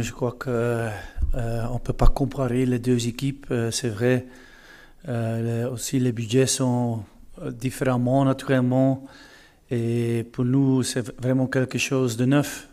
Je crois qu'on ne peut pas comparer les deux équipes, c'est vrai. aussi les budgets sont différemment naturellement. Et pour nous, c'est vraiment quelque chose de neuf.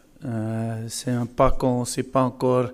c'est un pas qu'on ne sait pas encore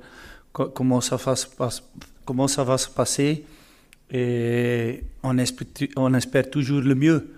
comment ça, va se passer. Et on espère, on espère toujours le mieux.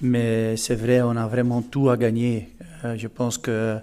Mais c'est vrai, on a vraiment tout à gagner. Euh, je pense que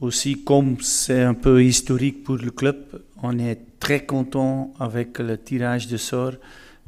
aussi, comme c'est un peu historique pour le club, on est très content avec le tirage de sort,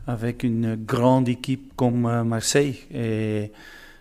avec une grande équipe comme euh, Marseille. Et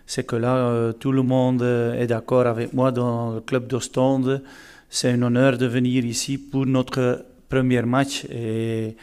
c'est que là, euh, tout le monde est d'accord avec moi dans le club d'Ostende. C'est un honneur de venir ici pour notre premier match. Et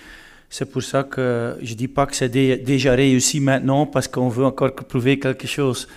c'est pour ça que je ne dis pas que c'est déjà réussi maintenant parce qu'on veut encore prouver quelque chose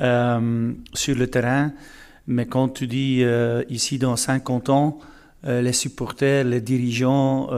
euh, sur le terrain. Mais quand tu dis euh, ici dans 50 ans, euh, les supporters, les dirigeants,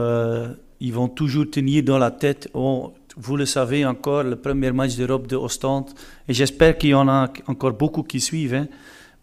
ils vont toujours tenir dans la tête, oh, vous le savez encore, le premier match d'Europe de Ostende. Et j'espère qu'il y en a encore beaucoup qui suivent. Hein,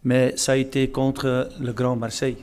mais ça a été contre le Grand Marseille.